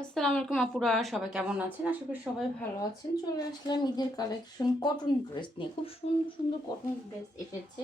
আসসালামু আলাইকুম আপুরা, সবাই কেমন আছেন? আশা করি সবাই ভালো আছেন। চলে আসলাম ঈদের কালেকশন কটন ড্রেস নিয়ে। খুব সুন্দর সুন্দর কটন ড্রেস এসেছে।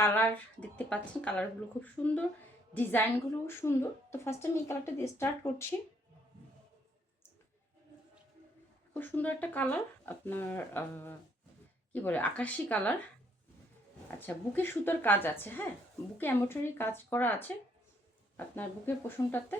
কালার দেখতে পাচ্ছেন কালারগুলো খুব সুন্দর ডিজাইনগুলোও সুন্দর। তো ফার্স্ট আমি এই কালারটা দিয়ে স্টার্ট করছি। খুব সুন্দর একটা কালার আপনার কি বলে, আকাশি কালার আচ্ছা বুকে সুতোর কাজ আছে হ্যাঁ? বুকে এম্ব্রয়ডারি কাজ করা আছে। আপনার বুকের পোষণটাতে।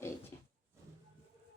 এই যে।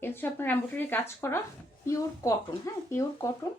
এ হচ্ছে আপনার এম্ব্রয়ডারি কাজ করা পিওর কটন হ্যাঁ? পিওর কটন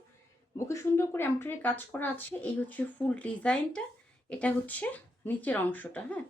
বুকে সুন্দর করে এম্ব্রয়ডারি কাজ করা আছে। এই হচ্ছে ফুল ডিজাইনটা। এটা হচ্ছে নিচের অংশটা হ্যাঁ?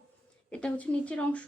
এটা হচ্ছে নিচের অংশ।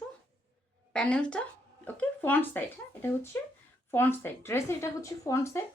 প্যানেলটা, ওকে ফ্রন্ট সাইড হ্যাঁ? এটা হচ্ছে ফ্রন্ট সাইড ড্রেসের এটা হচ্ছে ফ্রন্ট সাইড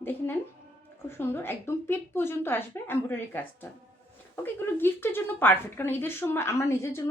দেখে নেন, খুব সুন্দর। একদম পেট পর্যন্ত আসবে এম্ব্রয়ডারি কাজটা। ওকে, এগুলো গিফটের জন্য পারফেক্ট কারণ ঈদের সময় আমরা নিজের জন্য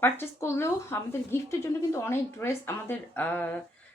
পারচেস করলেও আমাদের গিফটের জন্য কিন্তু অনেক ড্রেস আমাদের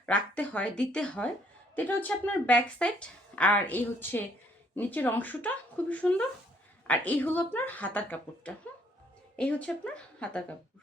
রাখতে হয়, দিতে হয়। তো এটা হচ্ছে আপনার ব্যাক সাইড আর এই হচ্ছে নিচের অংশটা খুবই সুন্দর। আর এই হলো আপনার হাতার কাপড়টা হ্যাঁ এই হচ্ছে আপনার হাতার কাপড়,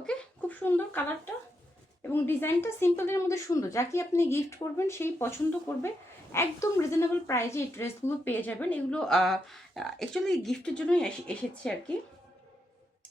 ওকে? খুব সুন্দর কালারটা। এবং ডিজাইনটা সিম্পলের মধ্যে সুন্দর। যাকে আপনি গিফট করবেন, সেই পছন্দ করবে। একদম রিজনেবল প্রাইসে এই ড্রেসগুলো পেয়ে যাবেন। এগুলো অ্যাকচুয়ালি গিফটের জন্যই এসে- এসেছে আর কি।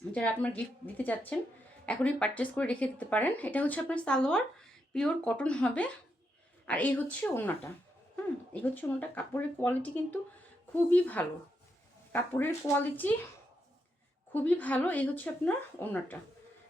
যারা আপনার গিফট দিতে চাচ্ছেন, এখনই পারচেস করে রেখে দিতে পারেন। এটা হচ্ছে আপনার সালোয়ার পিওর কটন হবে। আর এই হচ্ছে ওড়নাটা, হুম, এই হচ্ছে ওড়নাটা। কাপড়ের কোয়ালিটি কিন্তু খুবই ভালো। কাপড়ের কোয়ালিটি খুবই ভালো, এই হচ্ছে আপনার ওড়নাটা।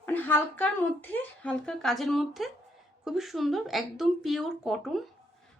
মানে হালকার মধ্যে, হালকা কাজের মধ্যে খুবই সুন্দর, একদম পিওর কটন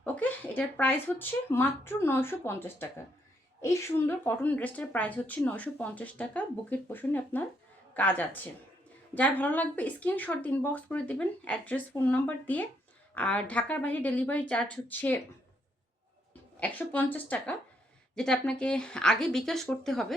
ওকে এটার প্রাইস হচ্ছে মাত্র নয়শো পঞ্চাশ টাকা। এই সুন্দর কটন ড্রেসটার প্রাইস হচ্ছে নয়শো পঞ্চাশ টাকা। বুকের পোষণে আপনার কাজ আছে। যার ভালো লাগবে স্ক্রিনশট ইনবক্স করে দেবেন অ্যাড্রেস ফোন নাম্বার দিয়ে। আর ঢাকার বাইরে ডেলিভারি চার্জ হচ্ছে একশো পঞ্চাশ টাকা, যেটা আপনাকে আগে বিকাশ করতে হবে।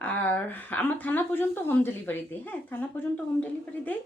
আর আমার থানা পর্যন্ত হোম ডেলিভারি দিই হ্যাঁ? থানা পর্যন্ত হোম ডেলিভারি দেই।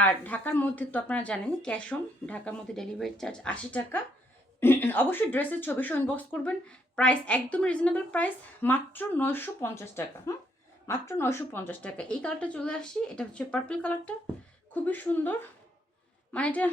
আর ঢাকার মধ্যে তো আপনারা জানেন ক্যাশ অন ঢাকার মধ্যে ডেলিভারি চার্জ আশি টাকা। অবশ্যই ড্রেসের ছবি সহ ইনবক্স করবেন। প্রাইস একদম রিজনেবল প্রাইস মাত্র নয়শো পঞ্চাশ টাকা, হুম? মাত্র নয়শো পঞ্চাশ টাকা। এই কালারটা চলে আসছি এটা হচ্ছে পার্পল কালারটা খুবই সুন্দর। মানে এটা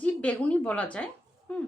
ডিপ বেগুনি বলা যায়, হুম?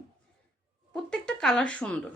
প্রত্যেকটা কালার সুন্দর।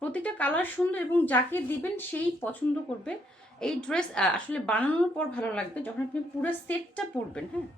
প্রতিটা কালার সুন্দর এবং যাকে দিবেন সেই পছন্দ করবে। এই ড্রেস আসলে বানানোর পর ভালো লাগবে। যখন আপনি পুরো সেটটা পরবেন হ্যাঁ?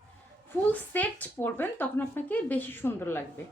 ফুল সেট পরবেন, তখন আপনাকে বেশি সুন্দর লাগবে।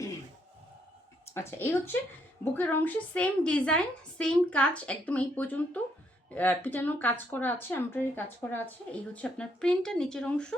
আচ্ছা এই হচ্ছে বুকের অংশে সেম ডিজাইন সেম কাজ একদম এই পর্যন্ত আহ, পিটানো কাজ করা আছে এমব্রয়ডারি কাজ করা আছে। এই হচ্ছে আপনার প্রিন্টটা নিচের অংশ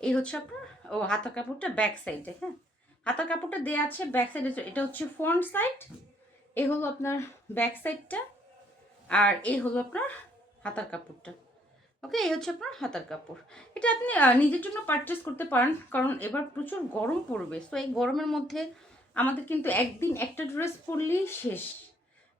এই হচ্ছে আপনার ও হাতা কাপড়টা ব্যাক সাইডে হ্যাঁ? হাতার কাপড়টা দেওয়া আছে ব্যাক সাইডে এটা হচ্ছে ফ্রন্ট সাইড এ হলো আপনার ব্যাক সাইডটা আর এই হলো আপনার হাতার কাপড়টা। ওকে, এই হচ্ছে আপনার হাতার কাপড়। এটা আপনি নিজের জন্য পারচেস করতে পারেন, কারণ এবার প্রচুর গরম পড়বে। তো এই গরমের মধ্যে আমাদের কিন্তু একদিন একটা ড্রেস পরলেই শেষ।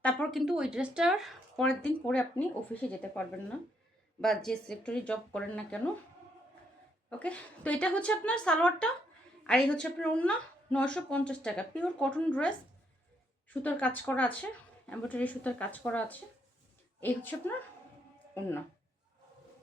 তারপর কিন্তু ওই ড্রেসটার পরের দিন পরে আপনি অফিসে যেতে পারবেন না, বা যে সেক্টরে জব করেন না কেন। ওকে, তো এটা হচ্ছে আপনার সালোয়ারটা, আর এই হচ্ছে আপনার অন্য নশো পঞ্চাশ টাকা। পিওর কটন ড্রেস সুতোর কাজ করা আছে এম্ব্রয়ডারি সুতোর কাজ করা আছে। এই হচ্ছে আপনার অন্য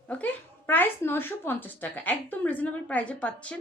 ওকে প্রাইস নশো পঞ্চাশ টাকা। একদম রিজনেবল প্রাইসে পাচ্ছেন।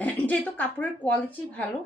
যেহেতু কাপড়ের কোয়ালিটি ভালো,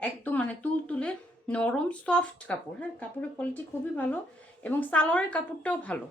একদম মানে তুল তুলে নরম সফট কাপড় হ্যাঁ? কাপড়ের কোয়ালিটি খুবই ভালো এবং সালোয়ারের কাপড়টাও ভালো।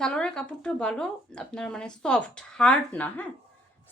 সালোয়ারের কাপড়টাও ভালো, আপনার মানে সফট হার্ড না হ্যাঁ?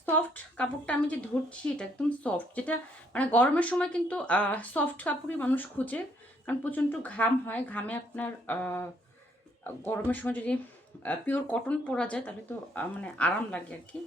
সফট কাপড়টা আমি যে ধরছি, এটা একদম সফট যেটা মানে গরমের সময় কিন্তু সফট কাপড়ই মানুষ খুঁজে। কারণ প্রচণ্ড ঘাম হয়। ঘামে আপনার গরমের সময় যদি পিওর কটন পরা যায়, তাহলে তো মানে আরাম লাগে আর কি।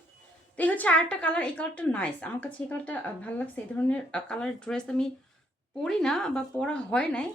তো এই হচ্ছে আরেকটা কালার এই কালারটা নাইস আমার কাছে এই কালারটা ভালো লাগছে। এই ধরনের কালারের ড্রেস আমি পরি না বা পরা হয় নাই।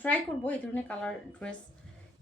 ট্রাই করব এই ধরনের কালার ড্রেস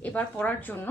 এবার পরার জন্য।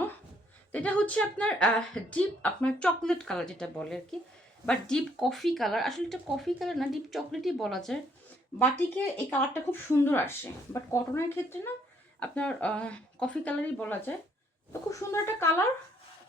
তো এটা হচ্ছে আপনার ডিপ আপনার চকলেট কালার যেটা বলে আর কি, বা ডিপ কফি কালার আসলে এটা কফি কালার না ডিপ চকলেটই বলা যায়। বাটিকে এই কালারটা খুব সুন্দর আসে। বাট কটনের ক্ষেত্রে না, আপনার কফি কালারই বলা যায়। তো খুব সুন্দর একটা কালার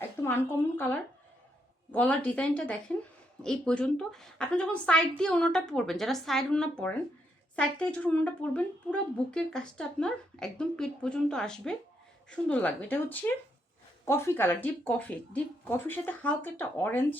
একদম আনকমন কালার গলার ডিজাইনটা দেখেন, এই পর্যন্ত। আপনি যখন সাইড দিয়ে ওনাটা পরবেন, যারা সাইড ওনা পরেন সাইড থেকে যখন ওনাটা পরবেন, পুরো বুকের কাজটা আপনার একদম পেট পর্যন্ত আসবে। সুন্দর লাগবে। এটা হচ্ছে coffee colour deep coffee deep কফির সাথে হালকা একটা অরেঞ্জ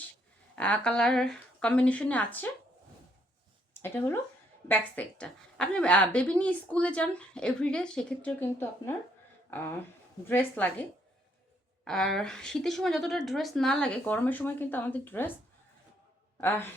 কালার কম্বিনেশনে আছে। এটা হলো ব্যাক সাইডটা আপনি বেবি নিয়ে স্কুলে যান এভরিডে সেক্ষেত্রেও কিন্তু আপনার ড্রেস লাগে। আর শীতের সময় যতটা ড্রেস না লাগে, গরমের সময় কিন্তু আমাদের ড্রেস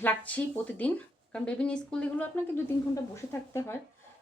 লাগছেই প্রতিদিন। কারণ বেবি নিয়ে স্কুল এগুলো আপনাকে দু তিন ঘণ্টা বসে থাকতে হয়।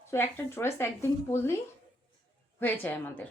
সো একটা ড্রেস একদিন পরলেই হয়ে যায় আমাদের।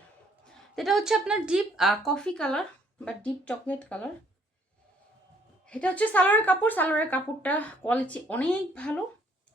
এটা হচ্ছে আপনার ডিপ কফি কালার বা ডিপ চকলেট কালার এটা হচ্ছে সালোয়ারের কাপড়। সালোয়ারের কাপড়টা কোয়ালিটি অনেক ভালো।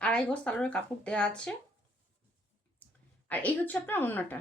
আড়াই গজ সালোয়ারের কাপড় দেওয়া আছে। আর এই হচ্ছে আপনার অন্যটা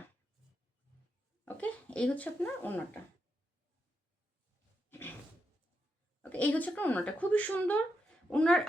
ওকে এই হচ্ছে আপনার অন্যটা ওকে এই হচ্ছে আপনার অন্যটা খুবই সুন্দর। ওনার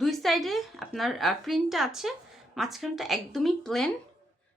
দুই সাইডে আপনার প্রিন্টটা আছে। মাঝখানটা একদমই প্লেন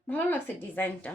ভালো লাগছে ডিজাইনটা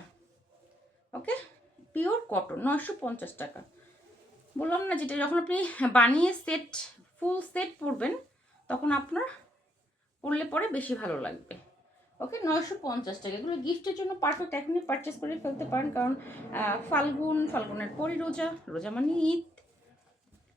ওকে পিওর কটন নয়শো পঞ্চাশ টাকা। বললাম না যেটা, যখন আপনি বানিয়ে সেট ফুল সেট পরবেন, তখন আপনার পরলে পরে বেশি ভালো লাগবে। ওকে নয়শো পঞ্চাশ টাকা। এগুলো গিফটের জন্য পারফেক্ট এখনই পারচেস করে ফেলতে পারেন। কারণ ফাল্গুন, ফাল্গুনের পরই রোজা রোজা মানে ঈদ।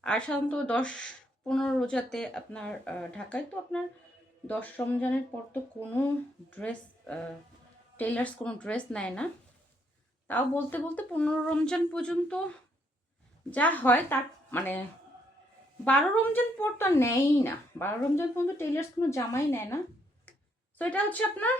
আর সাধারণত দশ পনেরো রোজাতে আপনার ঢাকায় তো আপনার দশ রমজানের পর তো কোনো ড্রেস টেলার্স কোনো ড্রেস নেয় না। তাও বলতে বলতে পনেরো রমজান পর্যন্ত যা হয় তার মানে বারো রমজান পর তো নেয়ই না। বারো রমজান পর্যন্ত টেলার্স কোনো জামাই নেয় না। তো এটা হচ্ছে আপনার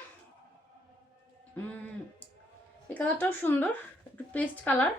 এই কালারটাও সুন্দর, একটু পেস্ট কালার।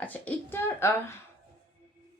আচ্ছা এইটার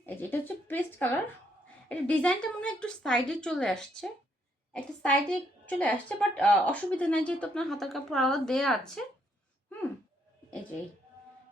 এই যে, এটা হচ্ছে পেস্ট কালার। এটা ডিজাইনটা মনে হয় একটু সাইডে চলে আসছে। একটা সাইডে চলে আসছে, বাট অসুবিধা নাই যেহেতু আপনার হাতার কাপড় আলাদা দেওয়া আছে। হুম, এই যে,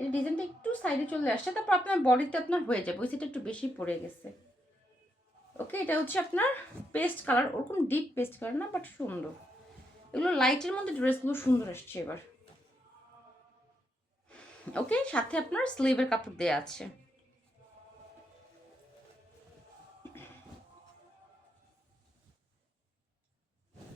এই ডিজাইনটা একটু সাইডে চলে আসছে, তারপর আপনার বডিতে আপনার হয়ে যাবে। ওই সেটা একটু বেশি পড়ে গেছে। ওকে, এটা হচ্ছে আপনার পেস্ট কালার। ওরকম ডিপ পেস্ট কালার না, বাট সুন্দর। এগুলো লাইটের মধ্যে ড্রেসগুলো সুন্দর আসছে এবার। ওকে, সাথে আপনার স্লিভের কাপড় দেওয়া আছে।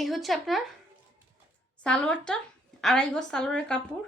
এই হচ্ছে আপনার সালোয়ারটা, আড়াই গজ সালোয়ারের কাপড়,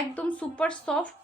একদম সুপার সফট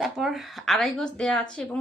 তারপর আড়াই গজ দেওয়া আছে এবং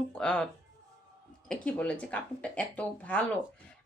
কি বলে যে কাপড়টা এত ভালো।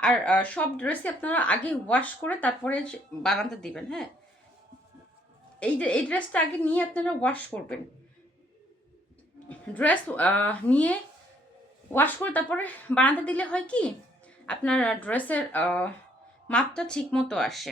আর সব ড্রেসে আপনারা আগে ওয়াশ করে তারপরে বানাতে দিবেন হ্যাঁ? এই এই ড্রেসটা আগে নিয়ে আপনারা ওয়াশ করবেন। ড্রেস নিয়ে ওয়াশ করে তারপরে বানাতে দিলে হয় কি, আপনার ড্রেসের মাপটা ঠিক মতো আসে।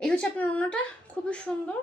এই হচ্ছে আপনার অন্যটা, খুবই সুন্দর।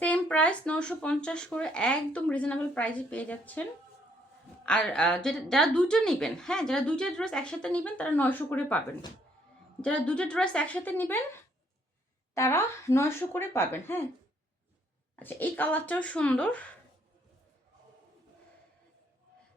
সেম প্রাইস নশো পঞ্চাশ করে একদম রিজনেবল প্রাইসে পেয়ে যাচ্ছেন। আর যেটা, যারা দুটো নেবেন হ্যাঁ যারা দুইটা ড্রেস একসাথে নেবেন, তারা নয়শো করে পাবেন। যারা দুইটা ড্রেস একসাথে নেবেন, তারা নয়শো করে পাবেন হ্যাঁ। আচ্ছা এই কালারটাও সুন্দর।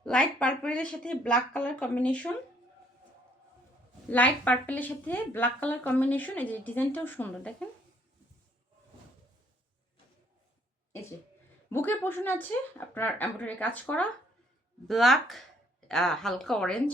লাইট পার্পেলের সাথে ব্ল্যাক কালার কম্বিনেশন লাইট পার্পেলের সাথে ব্ল্যাক কালার কম্বিনেশন এই যে ডিজাইনটাও সুন্দর, দেখেন। এই যে, বুকের পোষণ আছে, আপনার এম্ব্রয়ডারি কাজ করা ব্ল্যাক হালকা অরেঞ্জ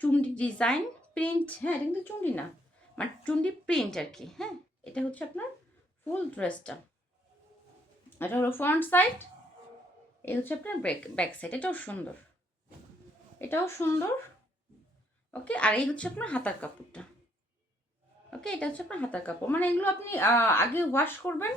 চুন্ডি ডিজাইন প্রিন্ট হ্যাঁ এটা কিন্তু চুন্ডি না মানে চুন্ডি প্রিন্ট আর কি হ্যাঁ এটা হচ্ছে আপনার ফুল ড্রেসটা এটা হলো ফ্রন্ট সাইড এই হচ্ছে আপনার ব্যাক ব্যাক সাইড এটাও সুন্দর। এটাও সুন্দর। ওকে? আর এই হচ্ছে আপনার হাতার কাপড়টা। ওকে? এটা হচ্ছে আপনার হাতার কাপড়। মানে এগুলো আপনি আগে ওয়াশ করবেন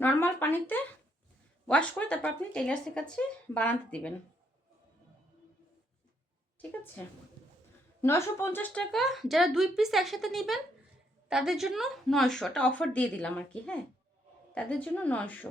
নর্মাল পানিতে ওয়াশ করে তারপর আপনি টেলার্সের কাছে বানাতে দিবেন। ঠিক আছে? নশো পঞ্চাশ টাকা। যারা দুই পিস একসাথে নেবেন, তাদের জন্য নয়শো। একটা অফার দিয়ে দিলাম আর কি হ্যাঁ? তাদের জন্য নয়শো।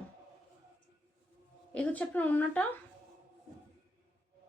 এই হচ্ছে আপনার অন্যটা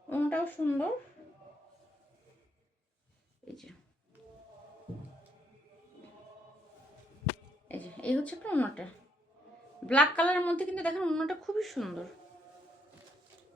অন্যটাও সুন্দর। এই হচ্ছে আপনার অন্যটা ব্ল্যাক কালারের মধ্যে কিন্তু দেখেন অন্যটা খুবই সুন্দর।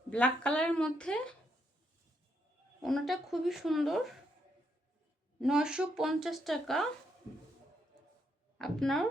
ব্ল্যাক কালারের মধ্যে অন্যটা খুবই সুন্দর। নশো পঞ্চাশ টাকা আপনার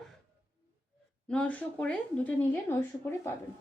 নশো করে দুটো নিলে নশো করে পাবেন।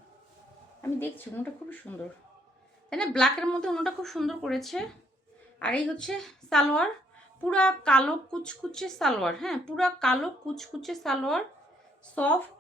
আমি দেখছি ওটা খুবই সুন্দর। তাই না? ব্ল্যাকের মধ্যে ওটা খুব সুন্দর করেছে। আর এই হচ্ছে সালোয়ার। পুরা কালো কুচকুচে সালোয়ার হ্যাঁ? পুরা কালো কুচকুচে সালোয়ার। সফট।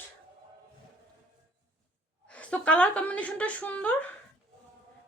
তো কালার কম্বিনেশনটা সুন্দর।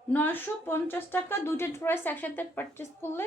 নয়শো পঞ্চাশ টাকা, দুইটা ড্রেস একসাথে পারচেস করলে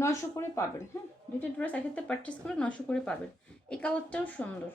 নয়শো করে পাবেন হ্যাঁ? দুইটা ড্রেস একসাথে পারচেস করলে নয়শো করে পাবেন। এই কালারটাও সুন্দর।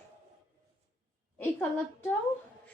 এই কালারটাও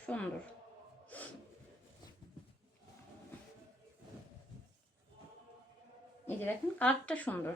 সুন্দর। এই যে দেখেন, কালারটা সুন্দর।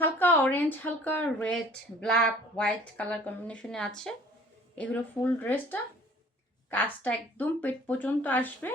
হালকা অরেঞ্জ হালকা রেড ব্ল্যাক হোয়াইট কালার কম্বিনেশনে আছে। এগুলো ফুল ড্রেসটা কাজটা একদম পেট পর্যন্ত আসবে।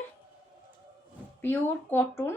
পিওর কটন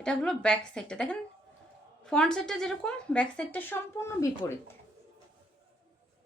এটা হলো ব্যাক সাইডটা দেখেন ফ্রন্ট সাইডটা যেরকম ব্যাক সাইডটা সম্পূর্ণ বিপরীত।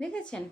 দেখেছেন?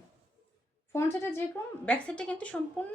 ফ্রন্ট সাইডটা যেরকম ব্যাক সাইডটা কিন্তু সম্পূর্ণ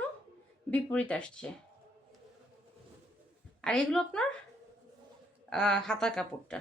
বিপরীত আসছে। আর এগুলো আপনার হাতার কাপড়টা।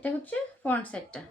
এটা হচ্ছে ফ্রন্ট সাইডটা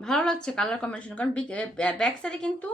ভালো লাগছে কালার কম্বিনেশন কারণ ব্যাক সাইডে কিন্তু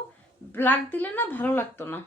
ব্ল্যাক দিলে না ভালো লাগতো না।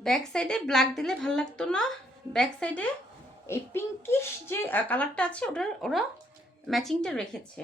ব্যাক সাইডে ব্ল্যাক দিলে ভালো লাগতো না। ব্যাক সাইডে এই পিঙ্কিশ যে কালারটা আছে, ওটার, ওরা ম্যাচিংটা রেখেছে।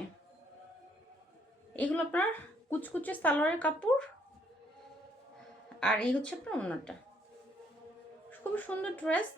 এগুলো আপনার কুচকুচে সালোয়ারের কাপড়। আর এই হচ্ছে আপনার অন্যটা খুব সুন্দর ড্রেস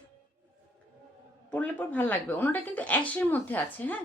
পরলে পর ভালো লাগবে। ওনাটা কিন্তু অ্যাশের মধ্যে আছে হ্যাঁ?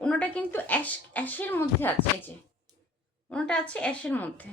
ওনাটা কিন্তু অ্যাশ, অ্যাশের মধ্যে আছে, এই যে। ওনাটা আছে অ্যাশের মধ্যে।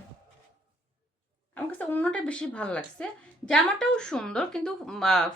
আমার কাছে অন্যটা বেশি ভালো লাগছে। জামাটাও সুন্দর, কিন্তু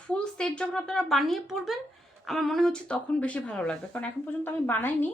ফুল সেট যখন আপনারা বানিয়ে পরবেন, আমার মনে হচ্ছে তখন বেশি ভালো লাগবে। কারণ এখন পর্যন্ত আমি বানাইনি।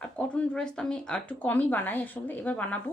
আর কটন ড্রেস তো আমি একটু কমই বানাই আসলে। এবার বানাবো।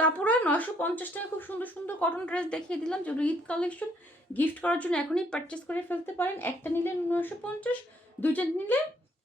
তারপরে নয়শো পঞ্চাশ টাকা খুব সুন্দর সুন্দর কটন ড্রেস দেখিয়ে দিলাম, যেগুলো ঈদ কালেকশন গিফট করার জন্য এখনই পারচেস করে ফেলতে পারেন। একটা নিলে নয়শো পঞ্চাশ, দুইটা নিলে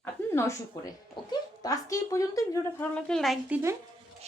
আপনি নয়শো করে ওকে তো আজকে এই পর্যন্ত, ভিডিওটা ভালো লাগলে লাইক দিবেন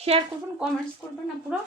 শেয়ার করবেন কমেন্টস করবেন আপুরা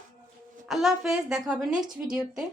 আল্লাহ হাফেজ, দেখা হবে নেক্সট ভিডিওতে